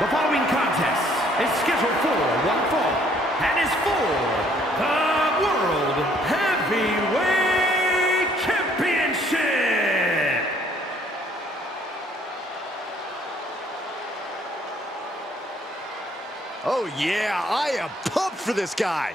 The following contest is scheduled for one fall and is for the World Heavyweight Championship. Oh, yeah, I am pumped for this guy.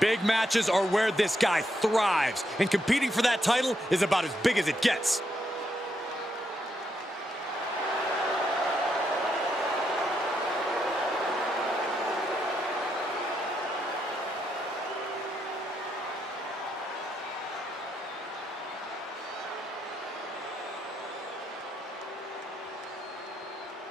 Yeah! Big matches are where this guy thrives, and competing for that title is about as big as it gets.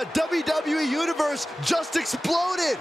The WWE Universe just exploded.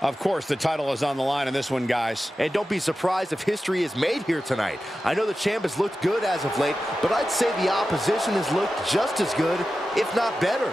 Of course, the title is on the line in this one, guys. And don't be surprised if history is made here tonight. I know the champ has looked good as of late, but I'd say the opposition has looked just as good, if not better.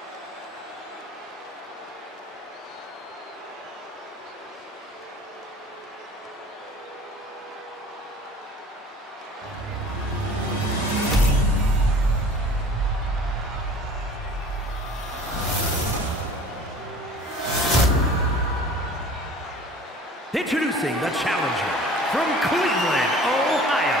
Introducing the challenger from Cleveland, Ohio,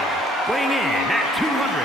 weighing in at 277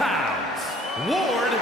pounds, Wardlow.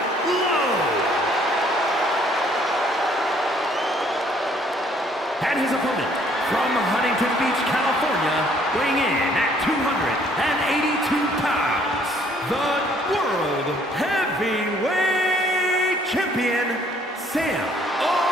And his opponent from Huntington Beach, California, weighing in at 282 pounds, the World Heavyweight Champion, Sam O.R.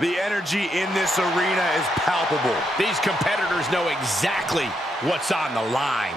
The energy in this arena is palpable. These competitors know exactly what's on the line.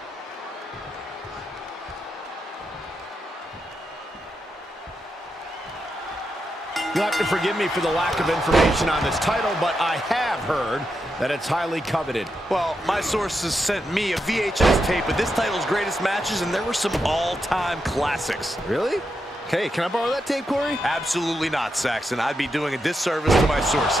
You'll have to forgive me for the lack of information on this title, but I have heard that it's highly coveted. Well, my sources sent me a VHS tape of this title's greatest matches, and there were some all-time classics. Really? Hey, can I borrow that tape, Corey? Absolutely not, Saxton. I'd be doing a disservice to my sources.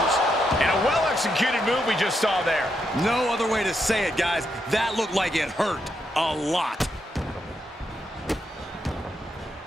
And a well-executed move we just saw there. No other way to say it, guys. That looked like it hurt a lot.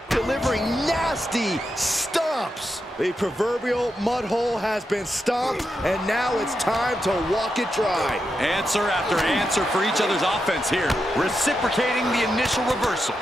Delivering nasty stomps. The proverbial mud hole has been stomped, and now it's time to walk it dry. Answer after answer for each other's offense here, reciprocating the initial reversal.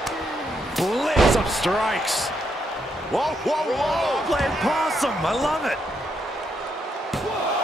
Blitz of strikes. Whoa, whoa, whoa! Playing possum, I love it.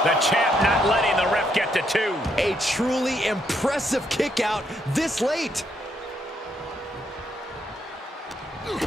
The champ not letting the ref get to two. A truly impressive kick out this late.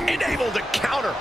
And able to counter.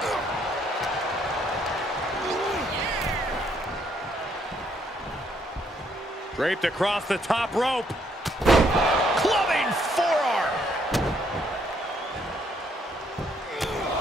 Draped across the top rope. Clubbing forearm.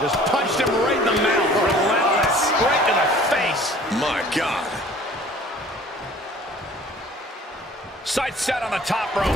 Just punched him right in mouth. Relentless. Right to the face. My God. Sight set on the top rope.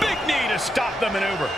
Big knee to stop the maneuver.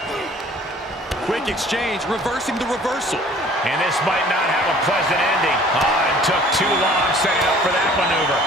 Quick exchange, reversing the reversal. And this might not have a pleasant ending. Oh, it took too long setting up for that maneuver.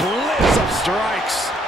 Blitz of strikes.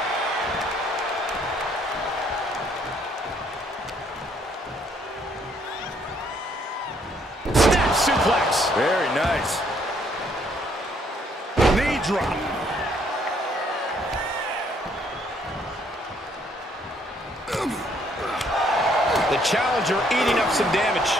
Suplex. Very nice. Knee drop. The challenger eating up some damage.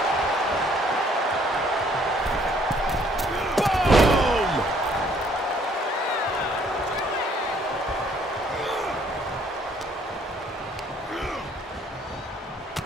Boom!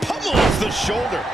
Pummels the shoulder.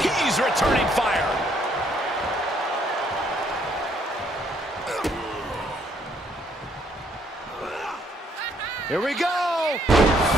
He's returning fire. Here we go.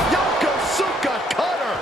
Yokosuka cutter.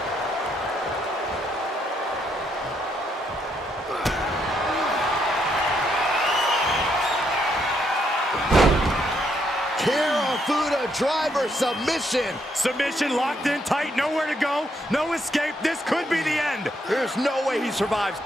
Karafuda driver submission. Submission locked in tight, nowhere to go, no escape. This could be the end. There's no way he survives.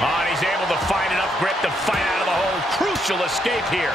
Oh, and he's able to find enough grip to fight out of the hole. Crucial escape here.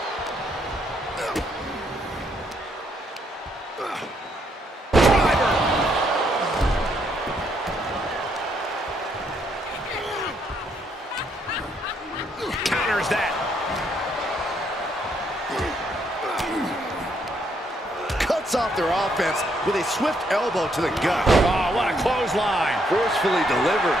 Offense with a swift elbow to the gut. Oh, what a clothesline. Forcefully delivered.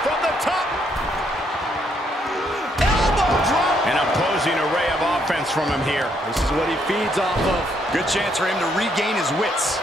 From the top. Elbow drop. An opposing array of offense from him here. This is what he feeds off of. Good chance for him to regain his wits.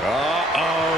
Uh-oh.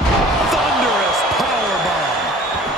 Thunderous powerbomb.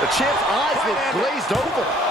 The champ's eyes look glazed over.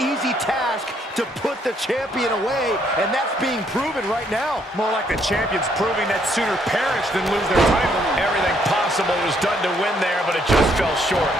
Easy task to put the champion away, and that's being proven right now. More like the champions proving that sooner perish than lose their title. Everything possible was done to win there, but it just fell short.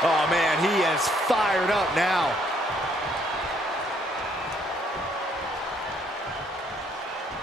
Oh, man, he is fired up now.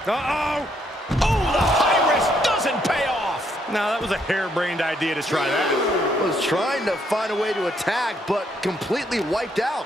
Uh-oh. Now, that was a harebrained idea to try that. Was trying to find a way to attack, but completely wiped out.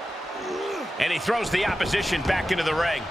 And he throws the opposition back into the ring.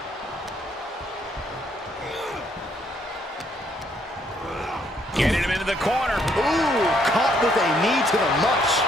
Getting him into the corner. Ooh, caught with a knee to the mush.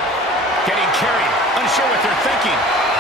Getting carried. Unsure what they're thinking.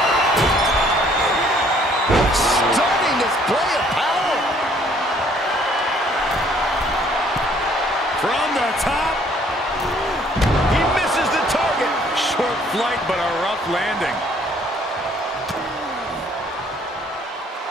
But a rough landing.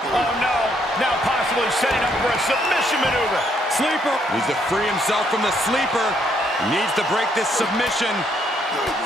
Oh, no. Now possibly setting up for a submission maneuver. Sleeper. Needs to free himself from the sleeper. Needs to break this submission.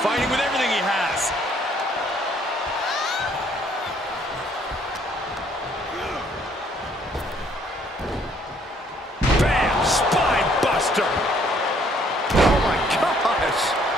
Fighting with everything he has.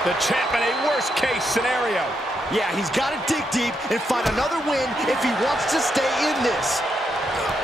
The champ in a worst-case scenario. Yeah, he's got to dig deep and find another win if he wants to stay in this.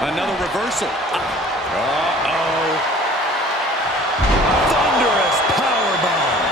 Another reversal. Uh-oh. Thunderous powerbomb.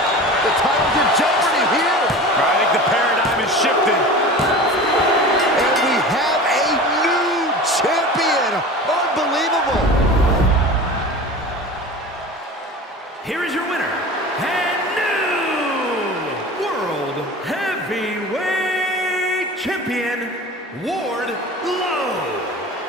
The title's in jeopardy here. I think the paradigm is shifting.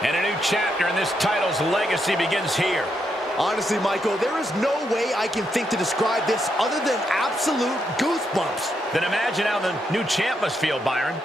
And a new chapter in this title's legacy begins here. Honestly, Michael, there is no way I can think to describe this other than absolute goosebumps. Then imagine how the new champ must feel, Byron.